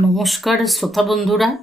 নমস্কার শ্রোতা বন্ধুরা।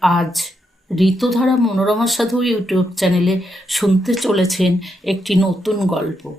আজ ঋতুধারা মনোরমা সাধু ইউটিউব চ্যানেলে শুনতে চলেছেন একটি নতুন গল্প।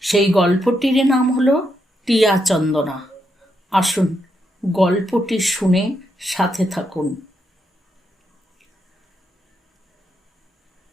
সেই গল্পটির নাম হলো টিয়া চন্দনা। আসুন গল্পটি শুনে সাথে থাকুন।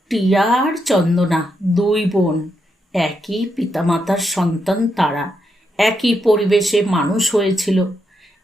টিয়া আর চন্দনা দুই বোন, একই পিতামাতার সন্তান তারা। একই পরিবেশে মানুষ হয়েছিল।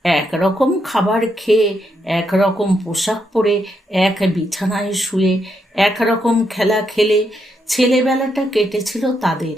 একরকম খাবার খেয়ে, একরকম পোশাক পরে, এক বিছানায় শুয়ে, একরকম খেলা খেলে ছেলেবেলাটা কেটেছিল তাদের।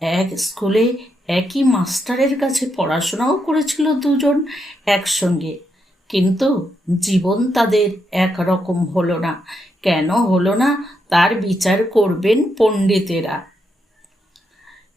এক স্কুলে একই মাস্টারের কাছে পড়াশোনাও করেছিল দুজন একসঙ্গে। কিন্তু জীবন তাদের একরকম হলো না। কেন হলো না তার বিচার করবেন পণ্ডিতেরা।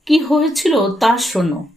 কি হয়েছিল তা শোনো।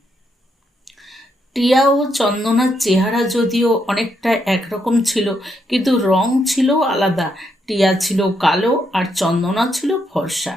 টিয়া ও চন্দনার চেহারা যদিও অনেকটা একরকম ছিল, কিন্তু রং ছিল আলাদা। টিয়া ছিল কালো আর চন্দনা ছিল ফর্সা।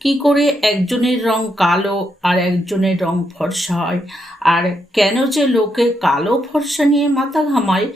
কি করে একজনের রং কালো আর একজনের রং ফর্সা হয়? আর কেন যে লোকে কালো ফর্সা নিয়ে মাথা ঘামায়,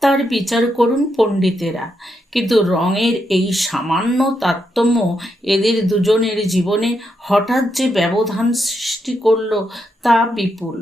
তার বিচার করুন পণ্ডিতেরা। কিন্তু রঙের এই সামান্য তারতম্য এদের দুজনের জীবনে হঠাৎ যে ব্যবধান সৃষ্টি করল তা বিপুল।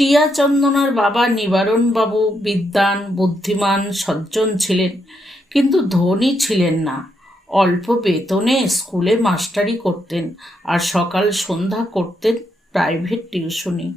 টিয়া চন্দনার বাবা নিবারণবাবু বিদ্বান, বুদ্ধিমান, সজ্জন ছিলেন, কিন্তু ধনী ছিলেন না। অল্প বেতনে স্কুলে মাস্টারি করতেন আর সকাল সন্ধ্যা করতেন প্রাইভেট টিউশনি।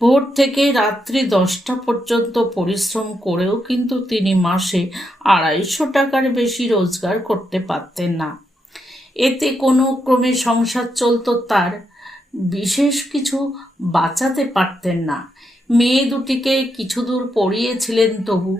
ভোর থেকে রাত্রি দশটা পর্যন্ত পরিশ্রম করেও কিন্তু তিনি মাসে আড়াইশো টাকার বেশি রোজগার করতে পারতেন না। এতে কোনো ক্রমে সংসার চলত তার বিশেষ কিছু বাঁচাতে পারতেন না। মেয়ে দুটিকে কিছু দূর পড়িয়েছিলেন তবু।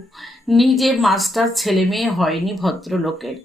নিজে মাস্টার ছেলে মেয়ে হয়নি ভদ্রলোকের।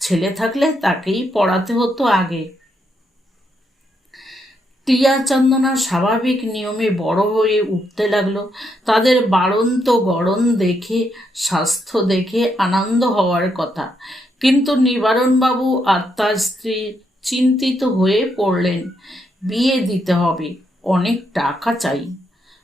ছেলে থাকলে তাকেই পড়াতে হতো আগে। টিয়া চন্দনা স্বাভাবিক নিয়মে বড় হয়ে উঠতে লাগল। তাদের বাড়ন্ত গড়ন দেখে, স্বাস্থ্য দেখে আনন্দ হওয়ার কথা। কিন্তু নিবারণবাবু আর তার স্ত্রী চিন্তিত হয়ে পড়লেন। বিয়ে দিতে হবে। অনেক টাকা চাই।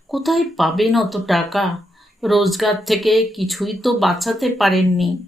কোথায় পাবেন অত টাকা? রোজগার থেকে কিছুই তো বাঁচাতে পারেননি।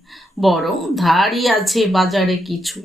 বরং ধারই আছে বাজারে কিছু।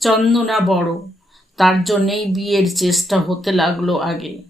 চন্দনা বড়। তার জন্যেই বিয়ের চেষ্টা হতে লাগল আগে।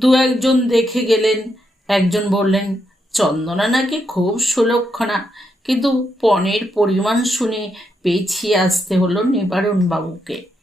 দু একজন দেখে গেলেন। একজন বললেন, চন্দনা নাকি খুব সুলক্ষণা। কিন্তু পণের পরিমাণ শুনে পেছিয়ে আসতে হলো নিবারণবাবুকে।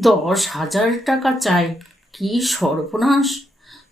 দশ হাজার টাকা চাই, কি সর্বনাশ?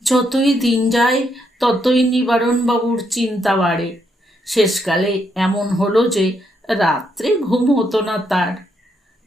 যতই দিন যায়, ততই নিবারণবাবুর চিন্তা বাড়ে। শেষকালে এমন হলো যে রাত্রে ঘুম হতো না তার।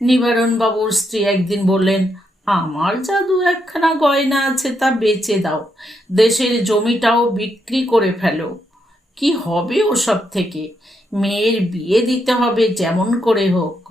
নিবারণবাবুর স্ত্রী একদিন বললেন, আমার জাদু একখানা গয়না আছে, তা বেচে দাও। দেশের জমিটাও বিক্রি করে ফেলো। কি হবে ওসব থেকে? মেয়ের বিয়ে দিতে হবে যেমন করে হোক।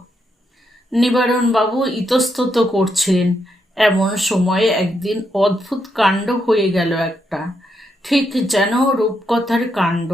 নিবারণবাবু ইতস্তত করছিলেন। এমন সময়ে একদিন অদ্ভুত কাণ্ড হয়ে গেল একটা। ঠিক যেন রূপকথার কাণ্ড।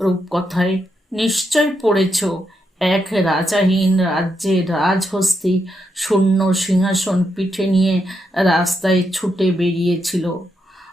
রূপকথায় নিশ্চয় পড়েছ, এক রাজাহীন রাজ্যে রাজহস্তি শূন্য সিংহাসন পিঠে নিয়ে রাস্তায় ছুটে বেরিয়েছিল।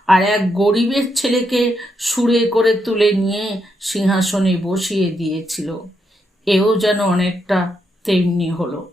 আর এক গরিবের ছেলেকে সুরে করে তুলে নিয়ে সিংহাসনে বসিয়ে দিয়েছিল। এও যেন অনেকটা তেমনি হলো।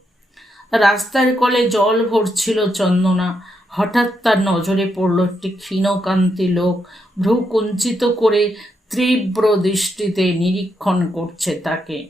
রাস্তার কলে জল ভরছিল চন্দনা। হঠাৎ তার নজরে পড়ল একটি ক্ষীণকান্তি লোক। ভ্রু কুঞ্চিত করে তীব্র দৃষ্টিতে নিরীক্ষণ করছে তাকে।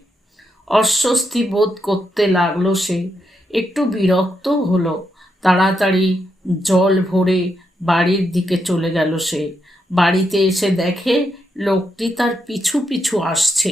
অস্বস্তি বোধ করতে লাগল সে। একটু বিরক্ত হলো। তাড়াতাড়ি জল ভরে বাড়ির দিকে চলে গেল সে। বাড়িতে এসে দেখে লোকটি তার পিছু পিছু আসছে।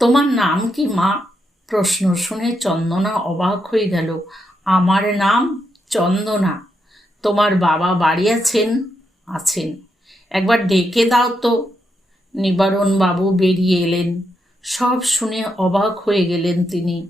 তোমার নাম কি, মা? প্রশ্ন শুনে চন্দনা অবাক হয়ে গেল। আমার নাম চন্দনা। তোমার বাবা বাড়ি আছেন? আছেন। একবার ডেকে দাও তো। নিবারণ বাবু বেরিয়ে এলেন। সব শুনে অবাক হয়ে গেলেন তিনি।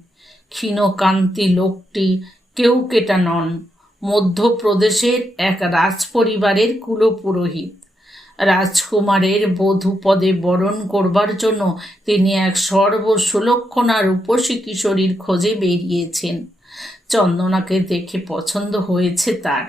ক্ষীণকান্তি লোকটি কেউ কেটা নন। মধ্যপ্রদেশের এক রাজপরিবারের কুলপুরোহিত। রাজকুমারের বধূ পদে বরণ করবার জন্য তিনি এক সর্বসুলক্ষণা রূপসী কিশোরীর খোঁজে বেরিয়েছেন। চন্দনাকে দেখে পছন্দ হয়েছে তার।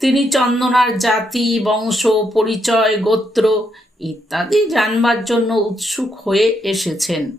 তিনি চন্দনার জাতি, বংশ, পরিচয়, গোত্র ইত্যাদি জানবার জন্য উৎসুক হয়ে এসেছেন।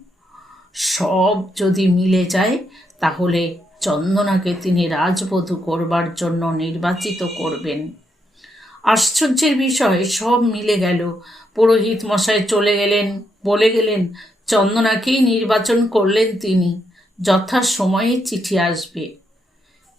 সব যদি মিলে যায়, তাহলে চন্দনাকে তিনি রাজবধূ করবার জন্য নির্বাচিত করবেন। আশ্চর্যের বিষয়, সব মিলে গেল। পুরোহিত মশাই চলে গেলেন, বলে গেলেন, চন্দনাকেই নির্বাচন করলেন তিনি যথা সময়ে চিঠি আসবে।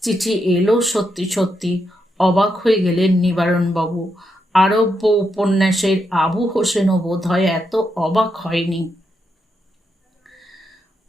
চিঠি এলো সত্যি সত্যি, অবাক হয়ে গেলেন নিবারণবাবু। আরব্য উপন্যাসের আবু হোসেনও বোধ হয় এত অবাক হয়নি।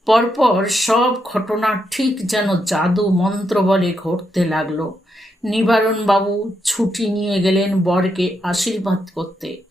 পরপর সব ঘটনা ঠিক যেন জাদু মন্ত্র বলে ঘটতে লাগল। নিবারণবাবু ছুটি নিয়ে গেলেন বরকে আশীর্বাদ করতে।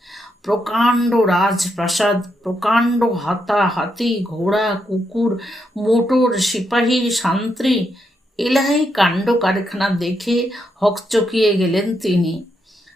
প্রকাণ্ড রাজপ্রাসাদ, প্রকাণ্ড হাতা হাতি ঘোড়া, কুকুর, মোটর সিপাহীর শান্ত্রী এলাই কাণ্ড কারখানা দেখে হকচকিয়ে গেলেন তিনি।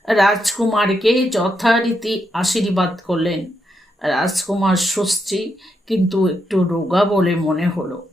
রাজকুমারকে যথারীতি আশীর্বাদ করলেন। রাজকুমার সুশ্রী কিন্তু একটু রোগা বলে মনে হলো।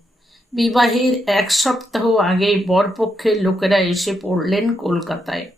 বিবাহের এক সপ্তাহ আগে বরপক্ষের লোকেরা এসে পড়লেন কলকাতায়।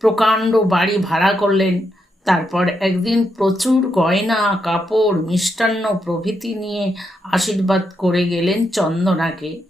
প্রকাণ্ড বাড়ি ভাড়া করলেন। তারপর একদিন প্রচুর গয়না, কাপড়, মিষ্টান্ন প্রভৃতি নিয়ে আশীর্বাদ করে গেলেন চন্দনাকে।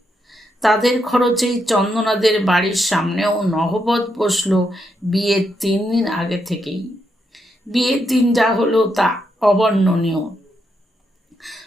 তাদের খরচেই চন্দনাদের বাড়ির সামনেও নহবত বসল বিয়ের তিন দিন আগে থেকেই। বিয়ের দিন যা হলো তা অবর্ণনীয়।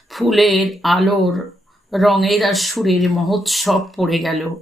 ফুলের আলোর, রঙের আর সুরের মহোৎসব পড়ে গেল।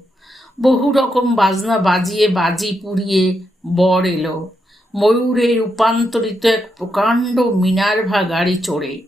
বহু রকম বাজনা বাজিয়ে বাজি পুড়িয়ে বর এলো। ময়ূরে রূপান্তরিত এক প্রকাণ্ড মিনার্ভা গাড়ি চড়ে।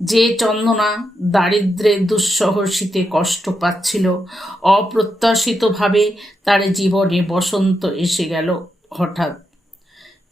যে চন্দনা দারিদ্র্যের দুঃসহ শীতে কষ্ট পাচ্ছিল, অপ্রত্যাশিতভাবে তার জীবনে বসন্ত এসে গেল হঠাৎ।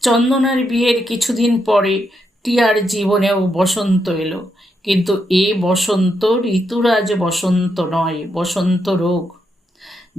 চন্দনার বিয়ের কিছুদিন পরে টিয়ার জীবনেও বসন্ত এলো। কিন্তু এ বসন্ত ঋতুরাজ বসন্ত নয়, বসন্ত রোগ।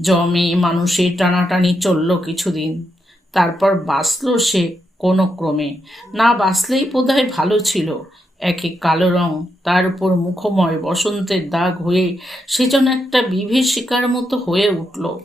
জমে মানুষের টানাটানি চলল কিছুদিন। তারপর বাঁচল সে কোনো ক্রমে। না বাঁচলেই বোধহয় ভালো ছিল। একে কালো রং, তার উপর মুখময় বসন্তের দাগ হয়ে সে যেন একটা বিভীষিকার মতো হয়ে উঠল।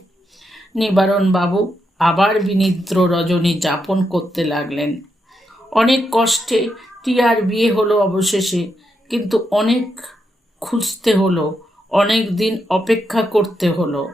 নিবারণ বাবু আবার বিনিদ্র রজনী যাপন করতে লাগলেন। অনেক কষ্টে টিয়ার বিয়ে হলো অবশেষে, কিন্তু অনেক খুঁজতে হলো, অনেক দিন অপেক্ষা করতে হলো।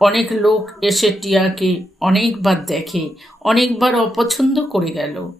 অনেক লোক এসে টিয়াকে অনেকবার দেখে, অনেকবার অপছন্দ করে গেল।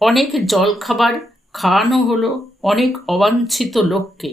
অনেক জলখাবার খাওয়ানো হলো অনেক অবাঞ্ছিত লোককে।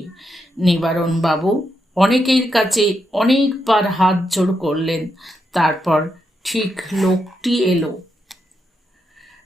নিবারণবাবু অনেকের কাছে অনেকবার হাত জোড় করলেন, তারপর ঠিক লোকটি এলো।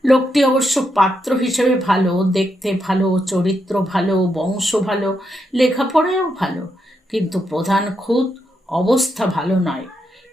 লোকটি অবশ্য পাত্র হিসেবে ভালো, দেখতে ভালো, চরিত্র ভালো, বংশ ভালো, লেখাপড়ায়ও ভালো, কিন্তু প্রধান খুদ অবস্থা ভালো নয়।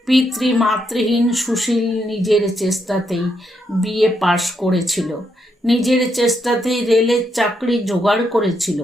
পিতৃ মাতৃহীন সুশীল নিজের চেষ্টাতেই বিয়ে পাশ করেছিল। নিজের চেষ্টাতেই রেলের চাকরি জোগাড় করেছিল।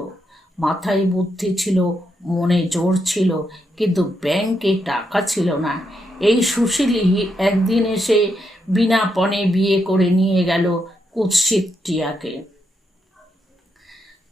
মাথায় বুদ্ধি ছিল, মনে জোর ছিল, কিন্তু ব্যাংকে টাকা ছিল না। এই সুশীলই একদিন এসে বিনা পণে বিয়ে করে নিয়ে গেল কুৎসিত টিয়াকে।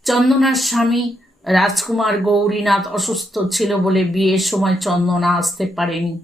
চন্দনার স্বামী রাজকুমার গৌরীনাথ অসুস্থ ছিল বলে বিয়ের সময় চন্দনা আসতে পারেনি।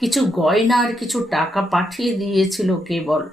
কিছু গয়না আর কিছু টাকা পাঠিয়ে দিয়েছিল কেবল।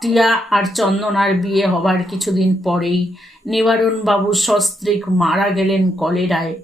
টিয়া আর চন্দনার বিয়ে হবার কিছুদিন পরেই নিবারণবাবু সস্ত্রীক মারা গেলেন কলেরায়।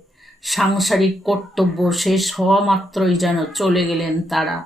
সাংসারিক কর্তব্য শেষ হওয়া মাত্রই যেন চলে গেলেন তারা।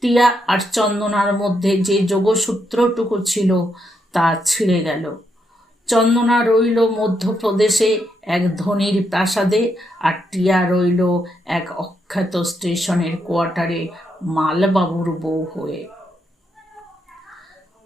টিয়া আর চন্দনার মধ্যে যে যোগসূত্রটুকু ছিল তা ছিঁড়ে গেল। চন্দনা রইল মধ্যপ্রদেশে এক ধনির প্রাসাদে আর টিয়া রইল এক অখ্যাত স্টেশনের কোয়ার্টারে মালবাবুর বউ হয়ে।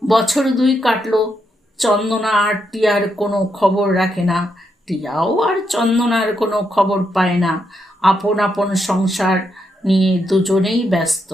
বছর দুই কাটল, চন্দনা আর টিয়ার কোনো খবর রাখে না। টিয়াও আর চন্দনার কোনো খবর পায় না। আপন আপন সংসার নিয়ে দুজনেই ব্যস্ত।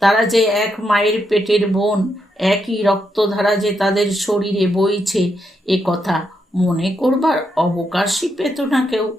তারা যে এক মায়ের পেটের বোন, একই রক্তধারা যে তাদের শরীরে বইছে, এ কথা মনে করবার অবকাশই পেত না কেউ।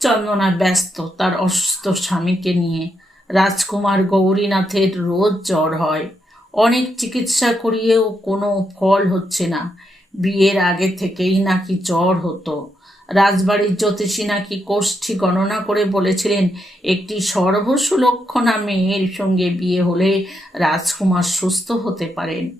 চন্দনা ব্যস্ত তার অসুস্থ স্বামীকে নিয়ে। রাজকুমার গৌরীনাথের রোজ জ্বর হয়। অনেক চিকিৎসা করিয়েও কোনো ফল হচ্ছে না। বিয়ের আগে থেকেই নাকি জ্বর হতো। রাজবাড়ির জ্যোতিষী নাকি কোষ্ঠী গণনা করে বলেছিলেন, একটি সর্বসুলক্ষণা মেয়ের সঙ্গে বিয়ে হলে রাজকুমার সুস্থ হতে পারেন।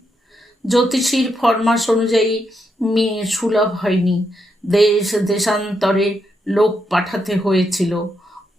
জ্যোতিষীর ফরমাস অনুযায়ী, মেয়ে সুলভ হয়নি। দেশ, দেশান্তরে লোক পাঠাতে হয়েছিল।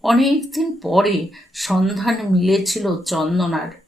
অনেকদিন পরে সন্ধান মিলেছিল চন্দনার।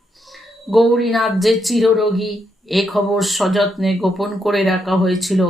গৌরীনাথ যে চিররোগী এ খবর সযত্নে গোপন করে রাখা হয়েছিল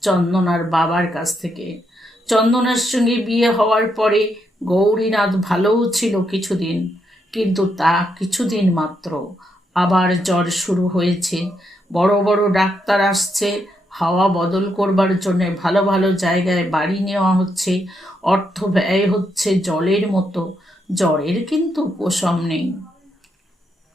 চন্দনার বাবার কাছ থেকে। চন্দনার সঙ্গে বিয়ে হওয়ার পরে গৌরীনাথ ভালোও ছিল কিছুদিন, কিন্তু তা কিছুদিন মাত্র। আবার জ্বর শুরু হয়েছে। বড় বড় ডাক্তার আসছে, হাওয়া বদল করবার জন্য ভালো ভালো জায়গায় বাড়ি নেওয়া হচ্ছে, অর্থ ব্যয় হচ্ছে জলের মতো। জ্বরের কিন্তু উপশম নেই।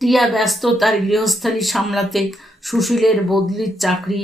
টিয়া ব্যস্ত তার গৃহস্থালী সামলাতে সুশীলের বদলির চাকরি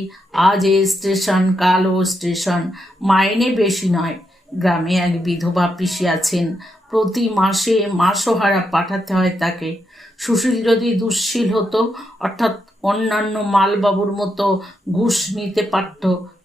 আজ এ স্টেশন, কাল ও স্টেশন। মাইনে বেশি নয়। গ্রামে এক বিধবা পিসি আছেন প্রতি মাসে মাসোহারা পাঠাতে হয় তাকে। সুশীল যদি দুশ্শীল হতো, অর্থাৎ অন্যান্য মালবাবুর মতো ঘুষ নিতে পারত,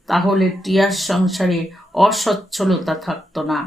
তাহলে টিয়ার সংসারে অসচ্ছলতা থাকতো না।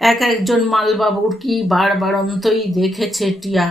এক একজন মালবাবুর কি বারবারন্তই দেখেছে টিয়া?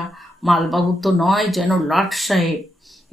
মালবাবু তো নয় যেন লট সাহেব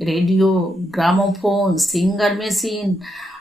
রেডিও, গ্রামোফোন, সিঙ্গার মেশিন,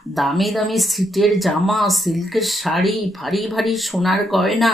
দামি দামি সিটের জামা, সিল্কের শাড়ি, ভারী ভারী সোনার গয়না,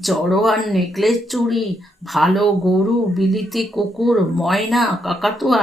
জড়োয়ার নেকলেস চুড়ি, ভালো গরু, বিলিতি কুকুর, ময়না, কাকাতুয়া,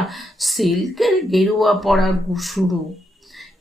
সিল্কের গেরুয়া পরা গুসুরু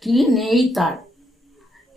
কি নেই তার?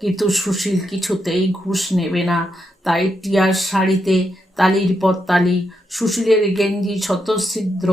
কিন্তু সুশীল কিছুতেই ঘুষ নেবে না। তাই টিয়ার শাড়িতে তালির পর তালি, সুশীলের গেঞ্জি শতছিদ্র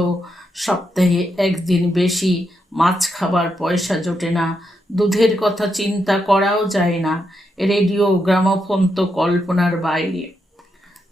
সপ্তাহে একদিন বেশি মাছ খাবার পয়সা জোটে না। দুধের কথা চিন্তা করাও যায় না, রেডিও, গ্রামোফোন তো কল্পনার বাইরে।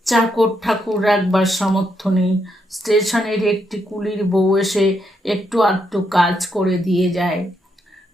চাকর ঠাকুর রাখবার সামর্থ্য নেই, স্টেশনের একটি কুলির বউ এসে একটু আধটু কাজ করে দিয়ে যায়।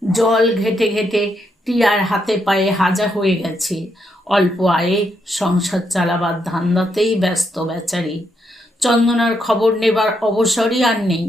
জল ঘেটে ঘেটে টিয়ার হাতে পায়ে হাজা হয়ে গেছে। অল্প আয়ে সংসার চালাবার ধান্দাতেই ব্যস্ত বেচারি। চন্দনার খবর নেবার অবসরই আর নেই।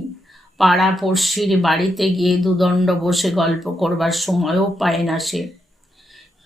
পাড়া পড়শির বাড়িতে গিয়ে দুদণ্ড বসে গল্প করবার সময়ও পায় না সে।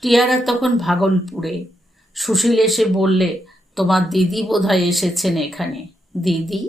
টিয়ারা তখন ভাগলপুরে। সুশীল এসে বললে, তোমার দিদি বোধহয় এসেছেন এখানে। দিদি?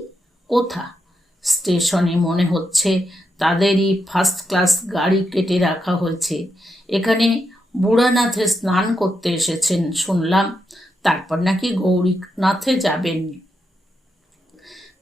কোথা? স্টেশনে মনে হচ্ছে তাদেরই ফার্স্ট ক্লাস গাড়ি কেটে রাখা হয়েছে। এখানে বুড়ানাথে স্নান করতে এসেছেন, শুনলাম। তারপর নাকি গৌরীনাথে যাবেন।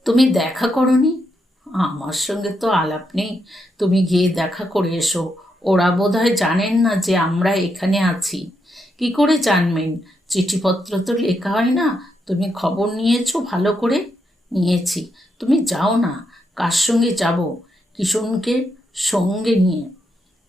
তুমি দেখা করনি? আমার সঙ্গে তো আলাপ নেই। তুমি গিয়ে দেখা করে এসো। ওরা বোধহয় জানেন না যে আমরা এখানে আছি। কি করে জানবেন? চিঠিপত্র তো লেখা হয় না। তুমি খবর নিয়েছো ভালো করে? নিয়েছি। তুমি যাও না। কার সঙ্গে যাব? কিষণকে সঙ্গে নিয়ে।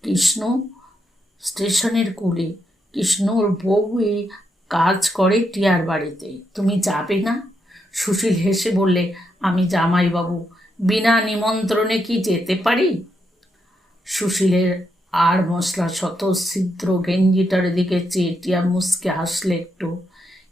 কৃষ্ণ স্টেশনের কুলে। কৃষ্ণর বউ কাজ করে টিয়ার বাড়িতে। তুমি যাবে না? সুশীল হেসে বললে, আমি জামাইবাবু, বিনা নিমন্ত্রণে কি যেতে পারি? সুশীলের আর মশলা ছিদ্র গেঞ্জিটার দিকে চেয়ে টিয়া মুসকে হাসলে একটু।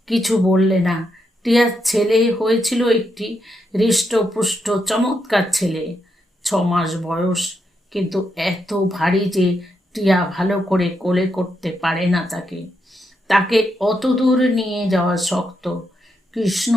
কিছু বললে না। টিয়ার ছেলে হয়েছিল একটি হৃষ্টপুষ্ট চমৎকার ছেলে। ছ মাস বয়স, কিন্তু এত ভারী যে টিয়া ভালো করে কোলে করতে পারে না তাকে। তাকে অত দূর নিয়ে যাওয়া শক্ত। কৃষ্ণ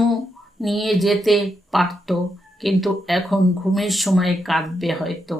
নিয়ে যেতে পারত, কিন্তু এখন ঘুমের সময় কাঁদবে হয়তো।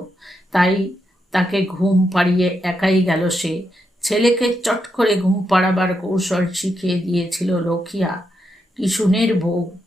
তাই তাকে ঘুম পাড়িয়ে একাই গেল সে। ছেলেকে চট করে ঘুম পাড়াবার কৌশল শিখিয়ে দিয়েছিল লক্ষিয়া কিশুনের বউ।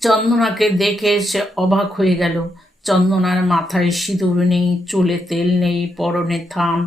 চন্দনাকে দেখে সে অবাক হয়ে গেল। চন্দনার মাথায় সিঁদুর নেই, চুলে তেল নেই, পরনে থান।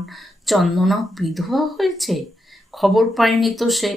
চন্দনা বিধবা হয়েছে? খবর পায়নি তো সে।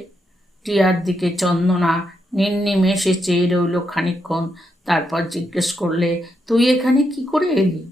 টিয়ার দিকে চন্দনা নির্নিমেষে চেয়ে রইল খানিক্ষণ তারপর জিজ্ঞেস করলে, তুই এখানে কি করে এলি?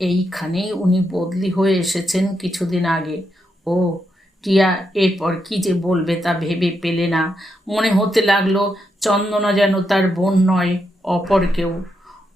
এইখানেই উনি বদলি হয়ে এসেছেন কিছুদিন আগে। ও, টিয়া, এরপর কি যে বলবে তা ভেবে পেলে না। মনে হতে লাগল, চন্দনা যেন তার বোন নয়, অপর কেউ।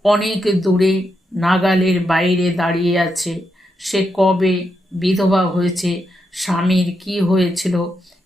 অনেক দূরে নাগালের বাইরে দাঁড়িয়ে আছে। সে কবে বিধবা হয়েছে, স্বামীর কি হয়েছিল,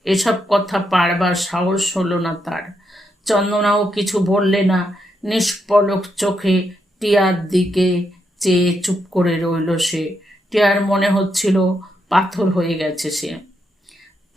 এসব কথা পারবার সাহস হলো না তার। চন্দনাও কিছু বললে না, নিষ্পলক চোখে টিয়ার দিকে চেয়ে চুপ করে রইল সে। টিয়ার মনে হচ্ছিল পাথর হয়ে গেছে সে।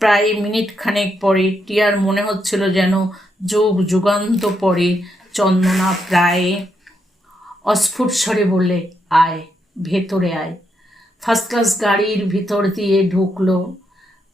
প্রায় মিনিট খানেক পরে টিয়ার মনে হচ্ছিল যেন যুগ যুগান্ত পরে চন্দনা প্রায় অস্ফুট স্বরে বললে, আয়, ভেতরে আয়। ফার্স্ট ক্লাস গাড়ির ভিতর দিয়ে ঢুকলো।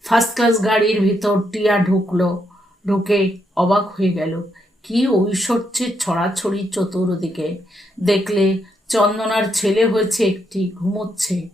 ফার্স্ট ক্লাস গাড়ির ভিতর টিয়া ঢুকলো। ঢুকে অবাক হয়ে গেল। কি ঐশ্বর্যের ছড়াছড়ি চতুর্দিকে। দেখলে চন্দনার ছেলে হয়েছে একটি, ঘুমোচ্ছে।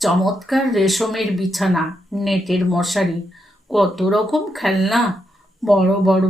চমৎকার রেশমের বিছানা, নেটের মশারি। কত রকম খেলনা। বড় বড়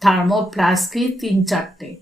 থার্মো ফ্লাস্কে তিন চারটে।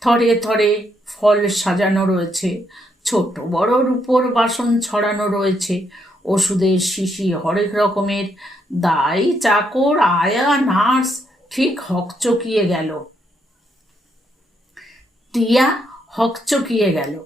থরে থরে ফল সাজানো রয়েছে। ছোট বড় রূপোর বাসন ছড়ানো রয়েছে। ওষুধের শিশি হরেক রকমের। দাই, চাকর, আয়া, নার্স ঠিক হকচকিয়ে গেল। টিয়া হকচকিয়ে গেল।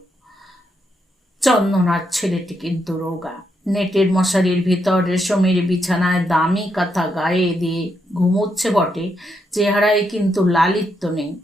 চন্দনার ছেলেটি কিন্তু রোগা। নেটের মশারির ভিতর রেশমের বিছানায় দামি কাঁথা গায়ে দিয়ে ঘুমোচ্ছে বটে। চেহারায় কিন্তু লালিত্য নেই।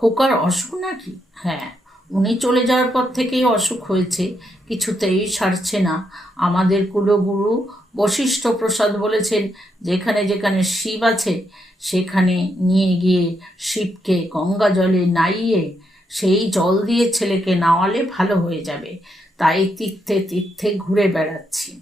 খোকার অসুখ নাকি? হ্যাঁ উনি চলে যাওয়ার পর থেকেই অসুখ হয়েছে, কিছুতেই সারছে না। আমাদের কুলগুরু বশিষ্ঠ প্রসাদ বলেছেন, যেখানে যেখানে শিব আছে, সেখানে নিয়ে গিয়ে শিবকে গঙ্গা জলে নাইয়ে, সেই জল দিয়ে ছেলেকে নাওয়ালে ভালো হয়ে যাবে। তাই তীর্থে তীর্থে ঘুরে বেড়াচ্ছি।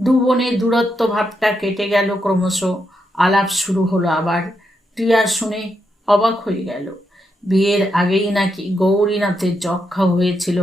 দু বোনের দূরত্ব ভাবটা কেটে গেল ক্রমশ। আলাপ শুরু হলো আবার। টিয়া শুনে অবাক হয়ে গেল। বিয়ের আগেই নাকি গৌরীনাথের যক্ষা হয়েছিল।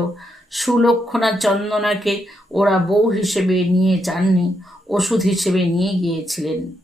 সুলক্ষণা চন্দনাকে ওরা বউ হিসেবে নিয়ে যাননি, ওষুধ হিসেবে নিয়ে গিয়েছিলেন।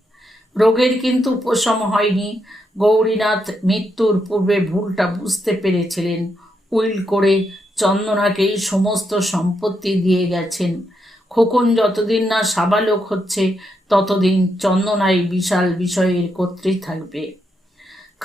রোগের কিন্তু উপশম হয়নি। গৌরীনাথ মৃত্যুর পূর্বে ভুলটা বুঝতে পেরেছিলেন। উইল করে চন্দনাকেই সমস্ত সম্পত্তি দিয়ে গেছেন। খোকন যতদিন না সাবালক হচ্ছে, ততদিন চন্দনাই বিশাল বিষয়ের কর্ত্রী থাকবে।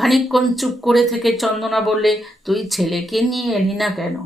খানিকক্ষণ চুপ করে থেকে চন্দনা বললে, তুই ছেলেকে নিয়ে এলি না কেন?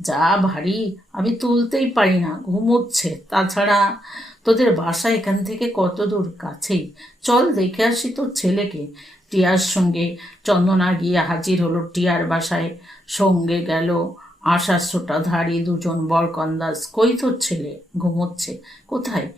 যা ভারী, আমি তুলতেই পারি না, ঘুমোচ্ছে। তাছাড়া তোদের বাসা এখান থেকে কত দূর কাছেই চল দেখে আসি তোর ছেলেকে। টিয়ার সঙ্গে চন্দনা গিয়ে হাজির হলো টিয়ার বাসায়। সঙ্গে গেল আশার ধারি দুজন বরকন্দাজ কই তোর ছেলে? ঘুমোচ্ছে। কোথায়?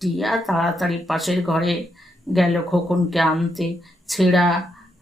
টিয়া তাড়াতাড়ি পাশের ঘরে গেল খোকনকে আনতে। ছেঁড়া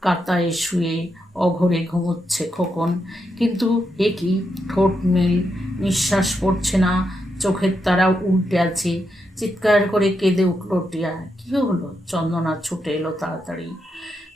কাতায় শুয়ে অঘরে ঘুমোচ্ছে খোকন। কিন্তু এ কি ঠোঁট নীল নিঃশ্বাস পড়ছে না, চোখের তারা উল্টে আছে। চিৎকার করে কেঁদে উঠল টিয়া। কী হলো? চন্দনা ছুটে এলো তাড়াতাড়ি।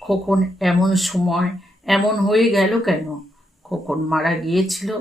খোকন, এমন সময়, এমন হয়ে গেল কেন? খোকন মারা গিয়েছিল।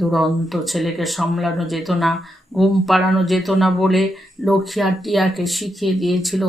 দুরন্ত ছেলেকে সামলানো যেত না, ঘুম পাড়ানো যেত না বলে লক্ষ্মী আর টিয়াকে শিখিয়ে দিয়েছিল।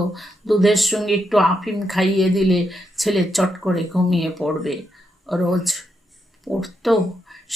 দুধের সঙ্গে একটু আফিম খাইয়ে দিলে ছেলে চট করে ঘুমিয়ে পড়বে। রোজ পড়তো,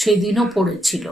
সেদিনও পড়েছিল।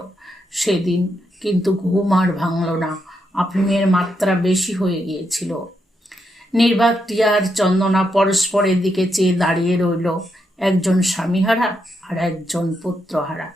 সেদিন কিন্তু ঘুম আর ভাঙল না, আফিমের মাত্রা বেশি হয়ে গিয়েছিল। নির্বাক টিয়ার চন্দনা পরস্পরের দিকে চেয়ে দাঁড়িয়ে রইল, একজন স্বামীহারা আর একজন পুত্রহারা।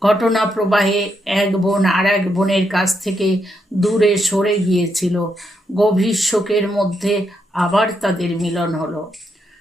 ঘটনা প্রবাহে এক বোন আর এক বোনের কাছ থেকে দূরে সরে গিয়েছিল। গভীর শোকের মধ্যে আবার তাদের মিলন হলো।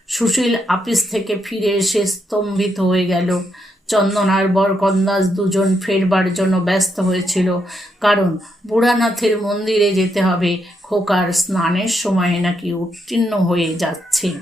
সুশীল আপিস থেকে ফিরে এসে স্তম্ভিত হয়ে গেল। চন্দনার বরকন্দাজ দুজন ফেরবার জন্য ব্যস্ত হয়েছিল। কারণ বুড়ানাথের মন্দিরে যেতে হবে, খোকার স্নানের সময় নাকি উত্তীর্ণ হয়ে যাচ্ছে।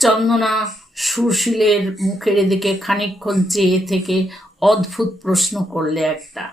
চন্দনা সুশীলের মুখের দিকে খানিকক্ষণ চেয়ে থেকে অদ্ভুত প্রশ্ন করলে একটা,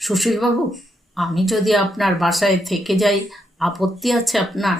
সুশীলবাবু, আমি যদি আপনার বাসায় থেকে যাই, আপত্তি আছে আপনার?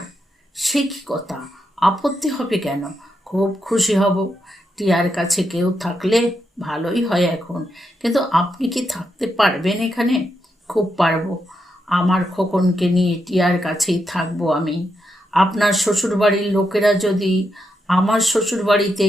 সে কি কথা? আপত্তি হবে কেন? খুব খুশি হব। টিয়ার কাছে কেউ থাকলে ভালোই হয় এখন। কিন্তু আপনি কি থাকতে পারবেন এখানে? খুব পারব। আমার খোকনকে নিয়ে টিয়ার কাছেই থাকব আমি। আপনার শ্বশুরবাড়ির লোকেরা যদি আমার শ্বশুর বাড়িতে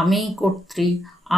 আমিই কর্ত্রী,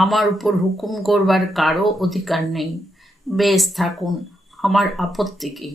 আমার উপর হুকুম করবার কারও অধিকার নেই। বেশ থাকুন, আমার আপত্তি কি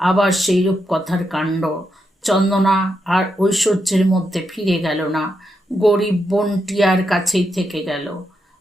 আবার সেইরূপ কথার কাণ্ড। চন্দনা আর ঐশ্বর্যের মধ্যে ফিরে গেল না, গরিব বোনটিয়ার কাছেই থেকে গেল।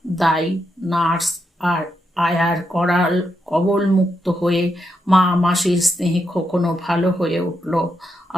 দাই, নার্স আর আয়ার করাল কবল মুক্ত হয়ে মা মাসির স্নেহে কখনো ভালো হয়ে উঠল।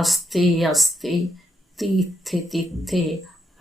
আস্তে আস্তে তীর্থে তীর্থে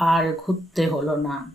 আর ঘুরতে হলো না।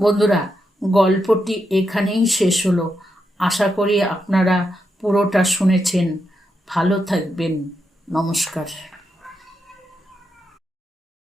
বন্ধুরা, গল্পটি এখানেই শেষ হলো। আশা করি আপনারা পুরোটা শুনেছেন। ভালো থাকবেন। নমস্কার।